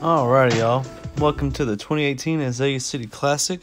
Alrighty, y'all. Welcome to the 2018 Azalea City Classic.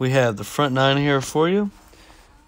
We have the front nine here for you.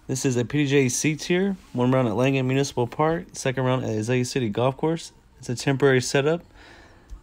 This is a PDGA C tier, one round at Langan Municipal Park, second round at Azalea City Golf Course. It's a temporary setup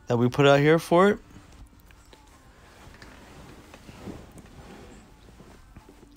that we put out here for it.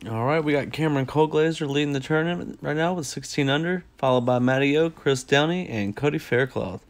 All right, we got Cameron Colglazier leading the tournament right now with 16 under, followed by Matty O, Chris Downey, and Cody Faircloth.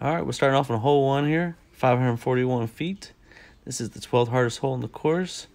All right, we're starting off on hole one here. 541 feet. This is the 12th hardest hole in the course.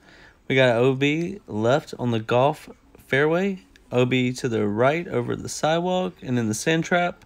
We got an OB left on the golf fairway, OB to the right over the sidewalk, and then the sand trap.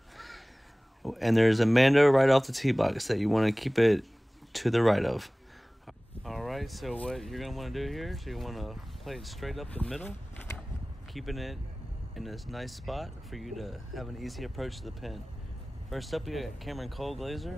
And there's a Mando right off the tee box that you want to keep it to the right of. All right, so what you're going to want to do here is you want to play it straight up the middle, keeping it in this nice spot for you to have an easy approach to the pin. First up, we got Cameron Colglazier,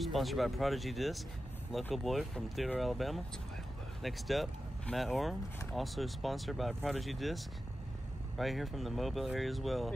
sponsored by Prodigy Disc, local boy from Theodore, Alabama. Next up, Matt Orum, also sponsored by Prodigy Disc, right here from the Mobile area as well.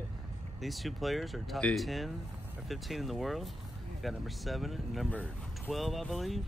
These two players are top 10 or 15 in the world. We got number 7 and number 12, I believe.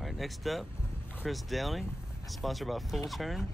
All right, next up, Chris Downey, sponsored by Full Turn.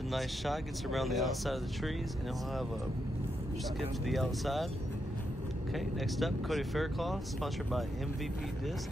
A nice shot, gets around the outside of the trees, and he'll have a skip to the outside. Okay, next up, Cody Faircloth, sponsored by MVP Disc.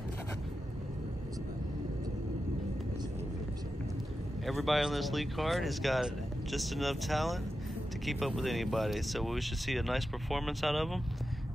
Everybody on this lead card has got just enough talent to keep up with anybody, so we should see a nice performance out of them.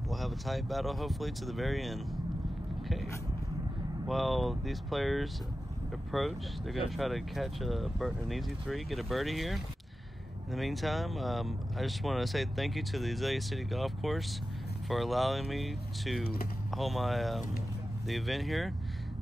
We'll have a tight battle, hopefully, to the very end. Okay. Well, these players approach. They're going to try to catch a, an easy three, get a birdie here. In the meantime, um, I just want to say thank you to the Azalea City Golf Course for allowing me to hold my um, the event here.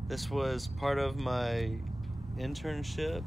This was part of my internship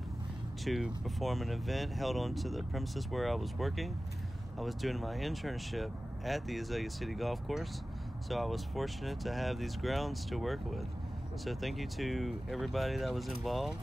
to perform an event held onto the premises where I was working. I was doing my internship at the Azalea City Golf Course, so I was fortunate to have these grounds to work with. So thank you to everybody that was involved.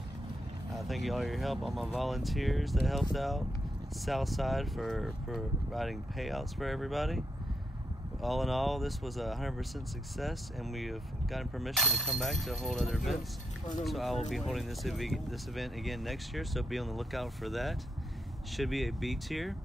Uh, thank you all your help, all my volunteers that helped out. Southside for providing payouts for everybody. All in all, this was a 100% success, and we have gotten permission to come back to hold other events. So I will be holding this ev this event again next year. So be on the lookout for that. Should be a B tier.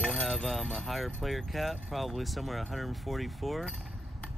We'll have um, a higher player cap, probably somewhere 144.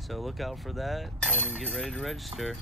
So look out for that and get ready to register.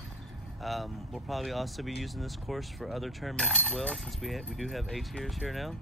Um, we'll probably also be using this course for other tournaments as well since we, we do have A tiers here now.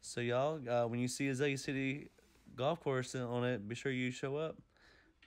So y'all, uh, when you see Azalea City golf course on it, be sure you show up.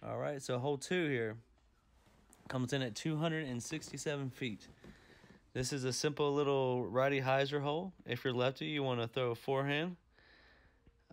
All right, so hole two here comes in at 267 feet. This is a simple little righty hyzer hole. If you're lefty, you want to throw a forehand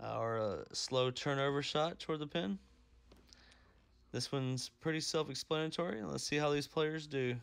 or a slow turnover shot toward the pin. This one's pretty self-explanatory. Let's see how these players do.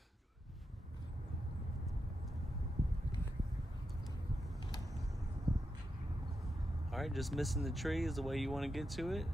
Alright, just missing the tree is the way you want to get to it.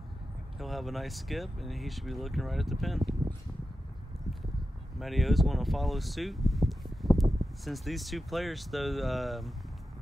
He'll have a nice skip and he should be looking right at the pin. Matty O's going to follow suit. Since these two players throw um,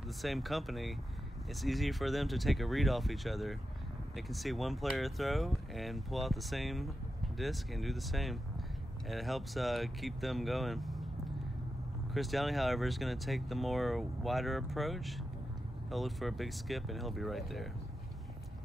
the same company, it's easy for them to take a read off each other. They can see one player throw and pull out the same disc and do the same. And it helps uh, keep them going. Chris Downey, however, is going to take the more wider approach. He'll look for a big skip and he'll be right there.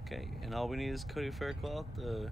Okay, and all we need is Cody Faircloth to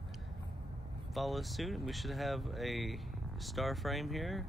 follow suit, and we should have a star frame here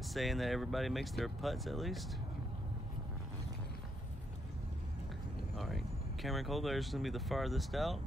saying that everybody makes their putts at least. All right, Cameron Colbert is going to be the farthest out.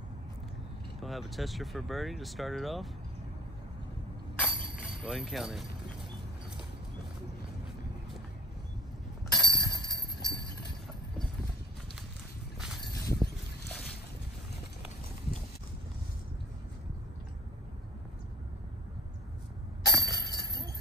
We'll have a tester for birdie to start it off. Go ahead and count it.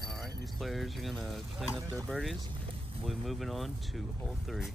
Alright, these players are to clean up their birdies. We'll be moving on to hole three.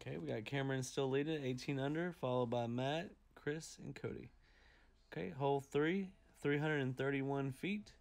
Okay, we got Cameron still leading, 18 under, followed by Matt, Chris, and Cody. Okay, hole three, 331 feet.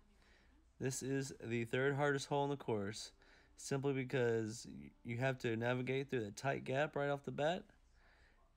This is the third hardest hole in the course. simply because you have to navigate through the tight gap right off the bat.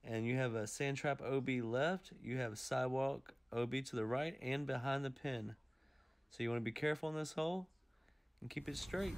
And you have a sand trap OB left, you have a sidewalk OB to the right and behind the pin. So you want to be careful in this hole and keep it straight.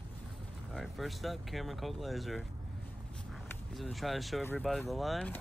All right, first up, Cameron Colglazier. He's going to try to show everybody the line.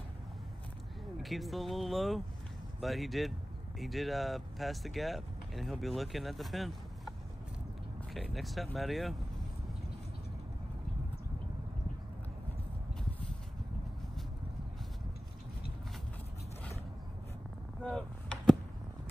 He keeps it a little low, but he did he did uh, pass the gap, and he'll be looking at the pin. Okay, next up, Matty O.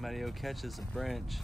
Mario catches a branch.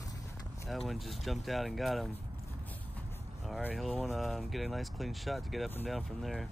That one just jumped out and got him. All right, he'll want to um, get a nice clean shot to get up and down from there.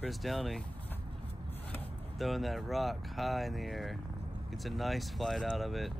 Chris Downey throwing that rock high in the air. Gets a nice flight out of it.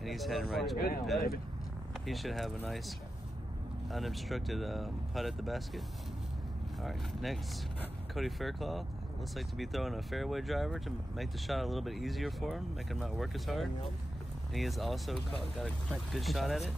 And he's heading right to it. He should have a nice unobstructed um, putt at the basket. All right, next, Cody Faircloth. Looks like to be throwing a fairway driver to make the shot a little bit easier for him, make him not work as hard. And he has also caught, got a good shot at it.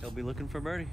He'll be looking for birdie.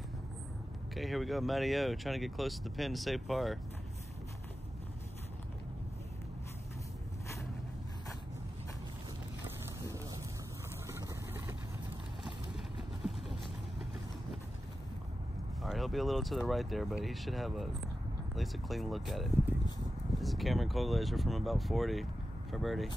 Okay, here we go. Matty O trying to get close to the pin to save par. All right, he'll be a little to the right there, but he should have a at least a clean look at it. This is Cameron Colglazier from about 40 for birdie.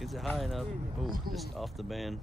Gets it high enough. Oh, just off the band.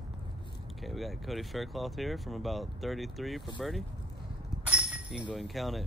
Okay, we got Cody Faircloth here from about 33 for birdie. You can go and count it.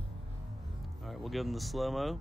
All right, we'll give him the slow-mo.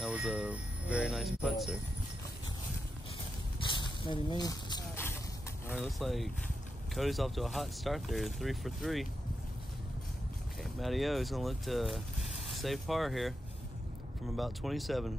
That was a very nice putt, sir. Maybe me. All right, looks like Cody's off to a hot start there, three for three. Okay, Matty O is gonna look to save par here from about 27.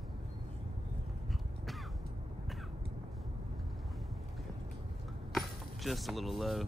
Just a little low.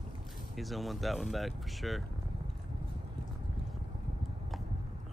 He's gonna want that one back for sure.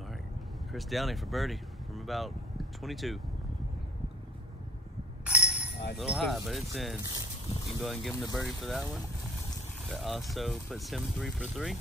All right, Chris Downey for birdie from about 22. A little high, but it's in. You can go ahead and give him the birdie for that one. That also puts him three for three.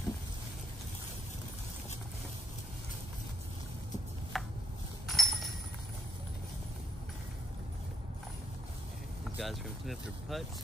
These up their putts.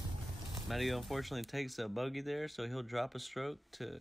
Matty unfortunately takes a bogey there, so he'll drop a stroke to.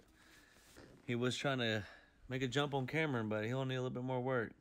He was trying to make a jump on Cameron, but he'll need a little bit more work.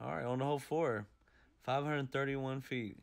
All right, on the hole four, 531 feet.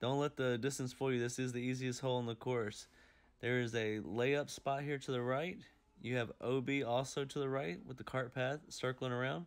Don't let the distance fool you. This is the easiest hole in the course. There is a layup spot here to the right. You have OB also to the right with the cart path circling around.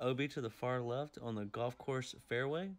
OB to the far left on the golf course fairway.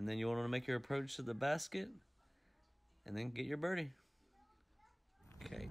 And then you want to make your approach to the basket and then get your birdie. Okay,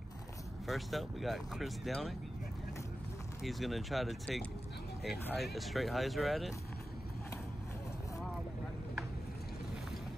first up we got Chris Downey. He's going to try to take a, high, a straight hyzer at it.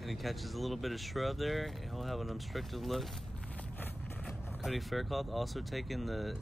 and he catches a little bit of shrub there and he'll have an obstructed look Cody Faircloth also taking the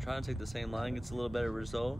trying to take the same line gets a little better result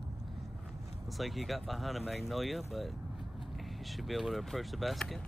looks like he got behind a magnolia but he should be able to approach the basket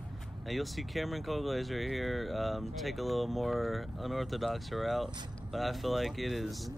now you'll see Cameron Colglazier here um, take a little more unorthodox route but I feel like it is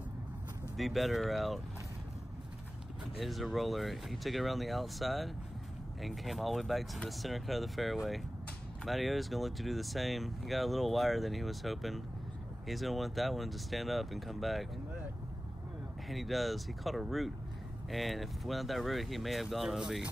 the better route it is a roller he took it around the outside and came all the way back to the center cut of the fairway Matty O is going to look to do the same. He got a little wider than he was hoping. He's going to want that one to stand up and come back. And he does. He caught a root. And if it went that root, he may have gone OB.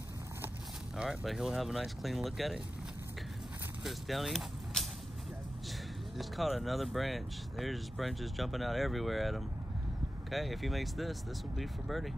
All right, but he'll have a nice clean look at it. Chris Downey just caught another branch. There's branches jumping out everywhere at him. Okay, if he makes this, this will be for birdie.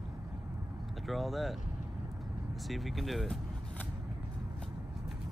After all that, let's see if he can do it.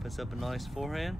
Puts up a nice forehand.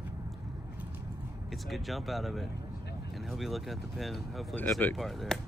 Gets a good jump out of it. And he'll be looking at the pin, hopefully the same part there.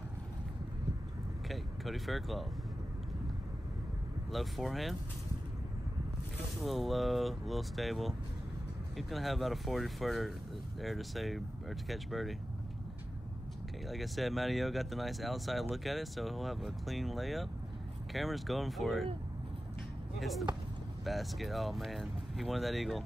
Okay, Cody Faircloth. Low forehand. It's a little low, a little stable. He's gonna have about a 40 footer there to save or to catch birdie. Okay, like I said, Matty O got the nice outside look at it, so he'll have a clean layup. Cameron's going for it. Hits the basket. Oh man, he wanted that eagle.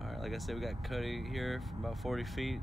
All right, like I said, we got Cody here from about 40 feet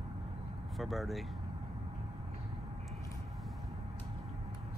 for birdie.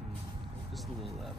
Hmm, just a little left.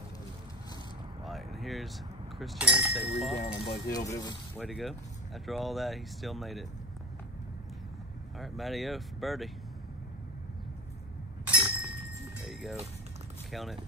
All right, and here's Chris Cherry. Three down on Buzz Hill, but it was Way to go. After all that, he still made it. All right, Matty O for birdie. There you go. Count it.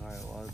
All right, well,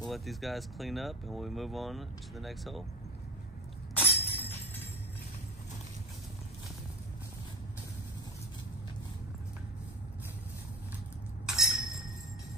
we'll let these guys clean up and we'll move on to the next hole.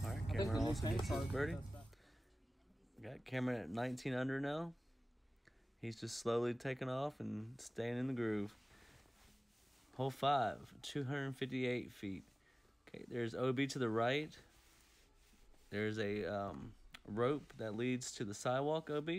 All right, Cameron also gets his birdie. Got Cameron at 19 under now. He's just slowly taking off and staying in the groove. Hole five, 258 feet. Okay, there's OB to the right. There's a um, rope that leads to the sidewalk OB.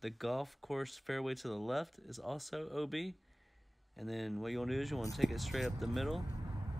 The golf course fairway to the left is also OB. And then what you want to do is you want to take it straight up the middle,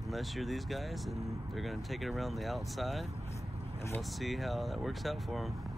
unless you're these guys, and they're going to take it around the outside. And we'll see how that works out for them.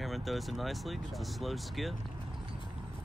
Cameron throws it nicely, gets a slow skip.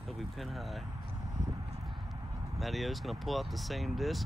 He'll be pin high. Matty O's gonna pull out the same disc,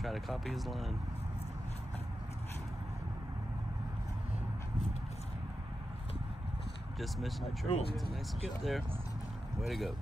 try to copy his line. Just missing the tree. It's a nice skip there. Way to go.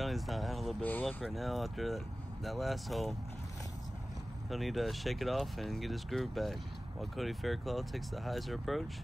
Chris Downey's not having a little bit of luck right now after that, that last hole. He'll need to shake it off and get his groove back. While Cody Faircloth takes the hyzer approach.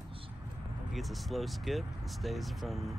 He gets a slow skip and stays from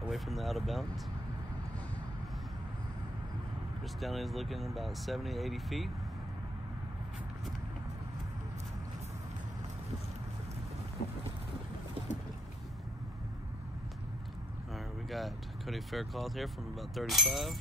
away from the out of bounds. Chris Downey is looking about 70, 80 feet. All right, we got Cody Faircloth here from about 35.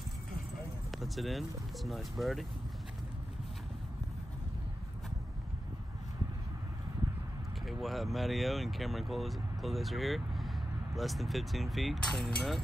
Puts it in. It's a nice birdie. Okay, we'll have Matty O and Cameron Close Closezer here. Less than 15 feet, cleaning up.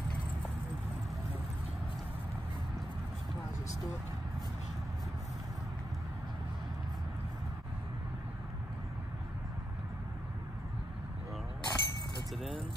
All right, puts it in.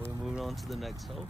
We're moving on to the next hole.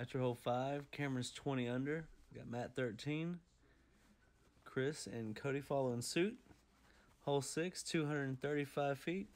After hole five, Cameron's 20 under. We got Matt 13. Chris and Cody following suit. Hole six, 235 feet.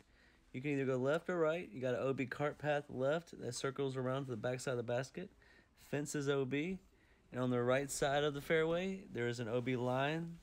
You can either go left or right. You got an OB cart path left that circles around to the backside of the basket. Fences OB. And on the right side of the fairway, there is an OB line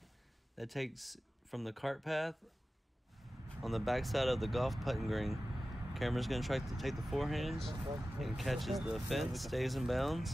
that takes from the cart path on the backside of the golf putting green. Cameron's going to try to take the forehands and catches the fence, stays in bounds.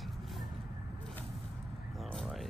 All right.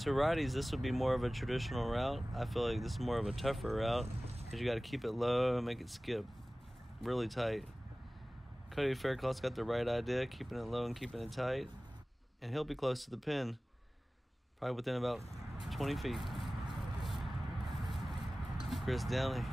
To righties, this would be more of a traditional route. I feel like this is more of a tougher route because you got to keep it low and make it skip really tight. Cody Faircloth's got the right idea, keeping it low and keeping it tight. And he'll be close to the pin, probably within about 20 feet. Chris Downey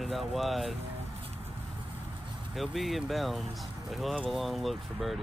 it out wide. He'll be in bounds, but he'll have a long look for birdie.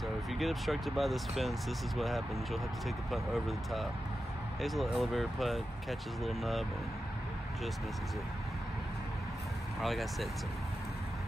So if you get obstructed by this fence, this is what happens. You'll have to take the putt over the top. Here's a little elevator putt, catches a little nub, and just misses it. Or like I said, so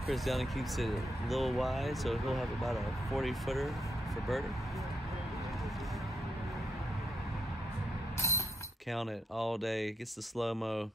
Chris Downey keeps it a little wide, so he'll have about a 40 footer for birdie. Count it all day. Gets the slow mo.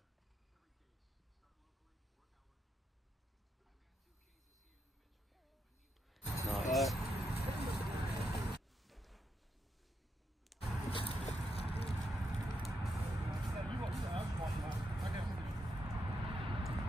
Nice.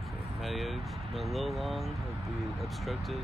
Okay, Matty O's been a little long. He'll be obstructed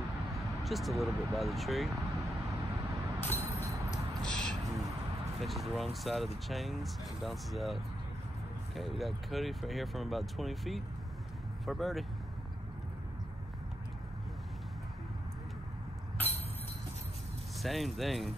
just a little bit by the tree. Hmm. Catches the wrong side of the chains and bounces out. Okay, we got Cody right here from about 20 feet for birdie. Same thing.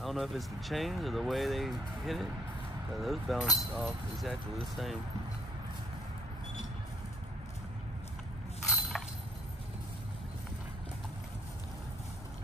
I don't know if it's the chains or the way they hit it, but those bounce off exactly the same.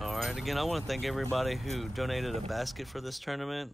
All right, again, I want to thank everybody who donated a basket for this tournament.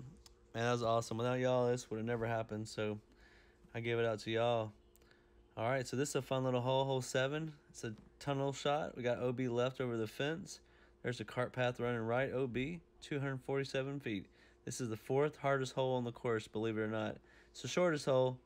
Man, that was awesome. Without y'all, this would have never happened. So I gave it out to y'all. All right, so this is a fun little hole, hole seven. It's a tunnel shot. We got OB left over the fence. There's a cart path running right, OB, 247 feet. This is the fourth hardest hole on the course, believe it or not. It's the shortest hole,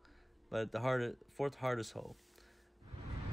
but the hardest, fourth hardest hole.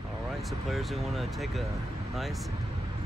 All right, so players who want to take a nice,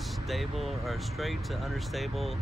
stable or straight to understable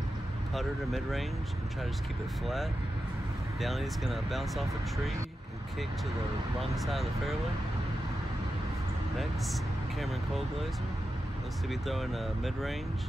putter to mid-range and try to just keep it flat. Downey's gonna bounce off a tree and kick to the wrong side of the fairway. Next, Cameron Colglazier looks to be throwing a mid-range.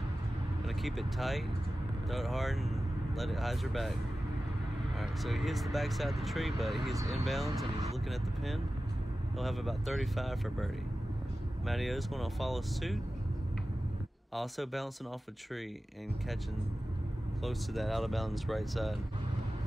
Gonna keep it tight, throw it hard, and let it hyzer back. All right, so he hits the backside of the tree, but he's inbounds and he's looking at the pin. He'll have about 35 for birdie. Matty O's gonna follow suit. Also bouncing off a tree and catching close to that out of bounds right side.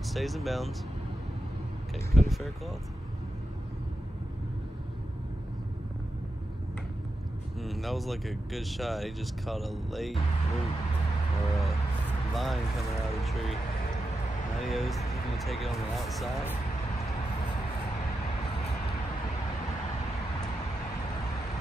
Stays in bounds. Okay, Cody Faircloth. Mm, that was like a good shot. He just caught a late root or a vine coming out of the tree. Matty O's going to take it on the outside.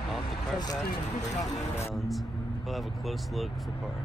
Off the cart path and brings it in bounds. We'll have a close look for par.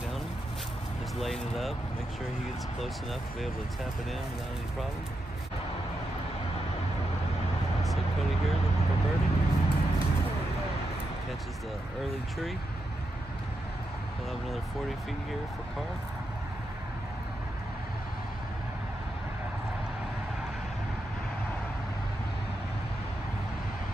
Down, just laying it up. Make sure he gets close enough to be able to tap it in without any problem. So Cody here looking for birdie. Catches the early tree. We'll have another 40 feet here for par.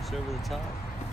Just over the top.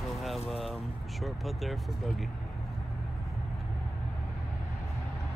We'll have um, a short putt there for bogey.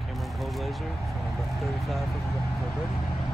Cameron Colglazier from about 35 for, for birdie.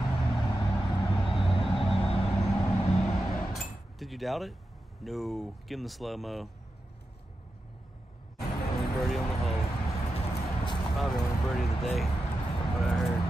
Did you doubt it? No. Give him the slow mo. Only birdie on the hole. Probably only birdie of the day, from what I heard.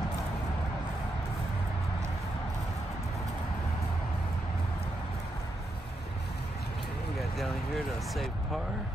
Okay, we got save par.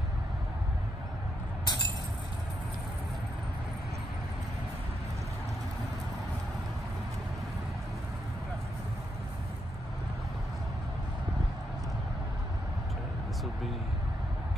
Okay, this will be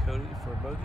Cody for bogey.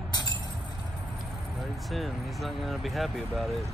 Right, in. He's not going to be happy about it.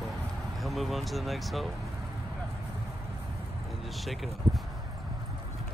But he'll move on to the next hole. And just shake it off.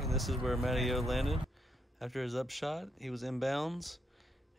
And this is where Matty landed. After his upshot, he was inbounds.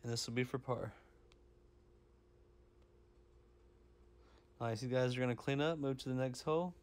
And this will be for par. Nice, you guys are going to clean up, move to the next hole.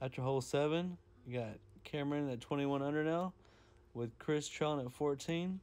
After hole seven, you got Cameron at 21 under now with Chris trailing at 14.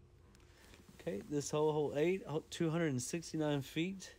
Okay, this hole, hole 8, 269 feet.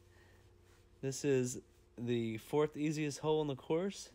This is the fourth easiest hole on the course.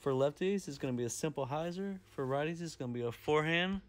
For lefties, it's going to be a simple hyzer. For righties, it's going to be a forehand.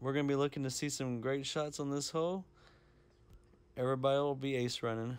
We're going to be looking to see some great shots on this hole. Everybody will be ace running.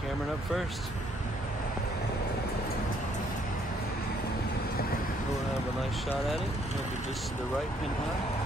Cameron up first. We'll have a nice shot at it. He'll just to the right pin high.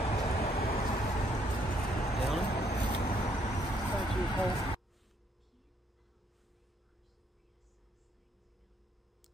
Down.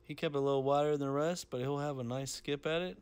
He kept it a little wider than the rest, but he'll have a nice skip at it.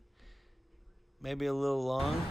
Maybe a little long.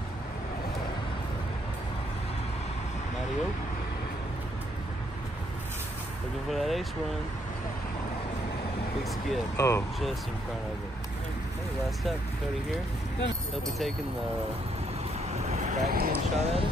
Matty Oak. Looking for that ace run. Big skip. Oh. Just in front of it. Hey, last step. Cody here. He'll be taking the backhand shot at it.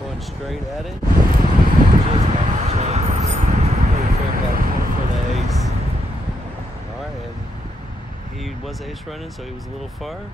Going straight at it. Just off the chains. Cody Faircloth going for the ace. Alright, and he was ace running, so he was a little far.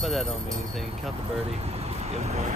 But that don't mean anything. Count the birdie. Give him one.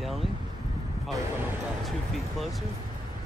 Downey, probably from about two feet closer.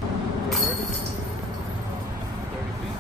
For birdie. 30 feet.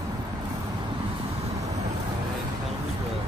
And count them as well.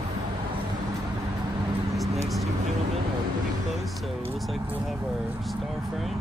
These next two gentlemen are pretty close, so it looks like we'll have our star frame.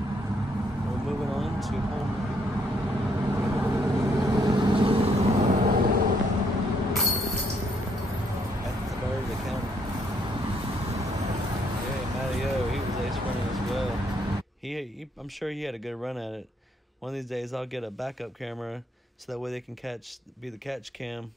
We're moving on to hole nine. Great. I'm sure he had a good run at it. One of these days, I'll get a backup camera so that way they can catch, be the catch cam.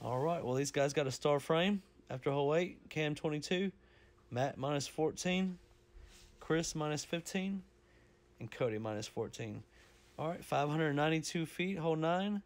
All right, well, these guys got a star frame after hole eight. Cam 22, Matt minus 14, Chris minus 15, and Cody minus 14. All right, 592 feet, hole nine.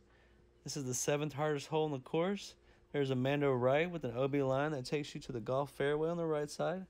This is the seventh hardest hole in the course. There's a Mando right with an OB line that takes you to the golf fairway on the right side.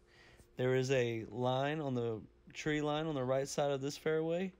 There is a line on the tree line on the right side of this fairway,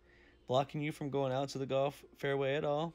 blocking you from going out to the golf fairway at all.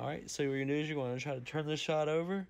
All right, so what you're gonna do is you're gonna try to turn the shot over,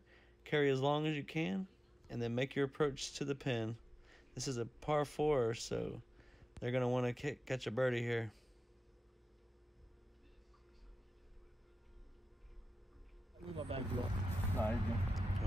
carry as long as you can, and then make your approach to the pin. This is a par four, so they're gonna want to catch a birdie here.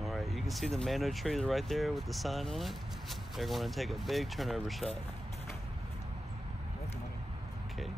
All right, you can see the Mando tree right there with the sign on it. They're going to take a big turnover shot. Okay.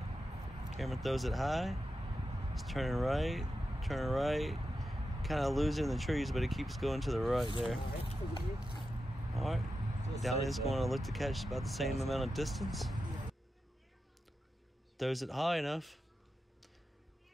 Cameron throws it high. It's turning right, turning right. Kind of losing the trees, but it keeps going to the right there. All right. Downey's going to look to catch about the same amount of distance. Throws it high enough.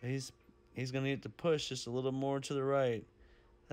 He's he's going to need to push just a little more to the right.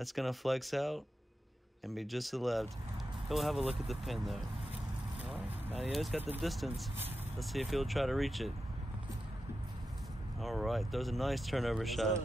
That's going to flex out and be just to the left. He'll have a look at the pin though. All right, Matty O's got the distance. Let's see if he'll try to reach it. All right, throws a nice turnover shot.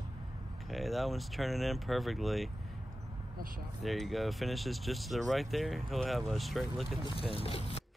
Okay, that one's turning in perfectly. There you go. Finishes just to the right there. He'll have a straight look at the pin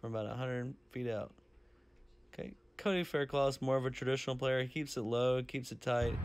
from about 100 feet out. Okay, Cody Faircloth's more of a traditional player. He keeps it low, keeps it tight,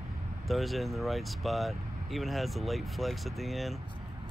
throws it in the right spot. Even has the late flex at the end.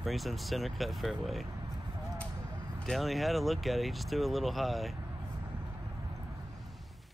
Brings them center cut fairway. Downey had a look at it. He just threw a little high.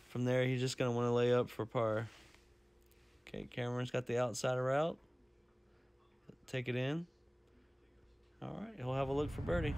From there, he's just going to want to lay up for par. Okay, Cameron's got the outside route. Take it in. All right, he'll have a look for birdie.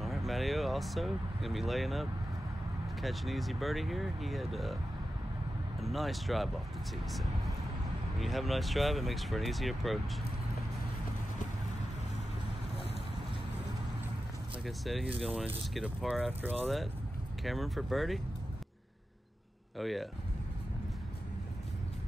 All right, Matty O also gonna be laying up, to catch an easy birdie here. He had uh, a nice drive off the tee. So when you have a nice drive, it makes for an easy approach. Like I said, he's gonna want to just get a par after all that. Cameron for birdie. Oh yeah.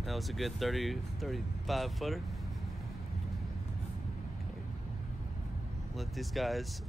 That was a good 30, 35 footer. Let these guys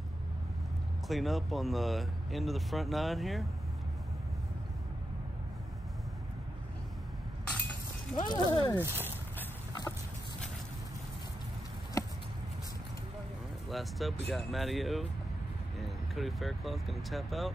clean up on the end of the front nine here. Last up, we got Matty O and Cody Faircloth going to tap out.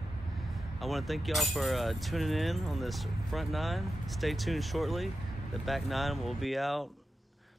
I want to thank y'all for uh, tuning in on this front nine. Stay tuned shortly. The back nine will be out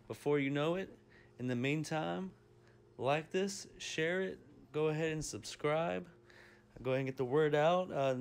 before you know it. In the meantime, like this, share it, go ahead and subscribe. Go ahead and get the word out. Uh,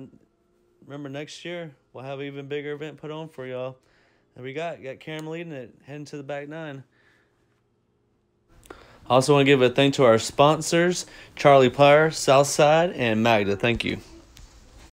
remember, next year, we'll have an even bigger event put on for y'all. And we got, got Cam leading it, heading to the back nine. I also want to give a thank to our sponsors, Charlie Plyer, Southside, and Magda. Thank you.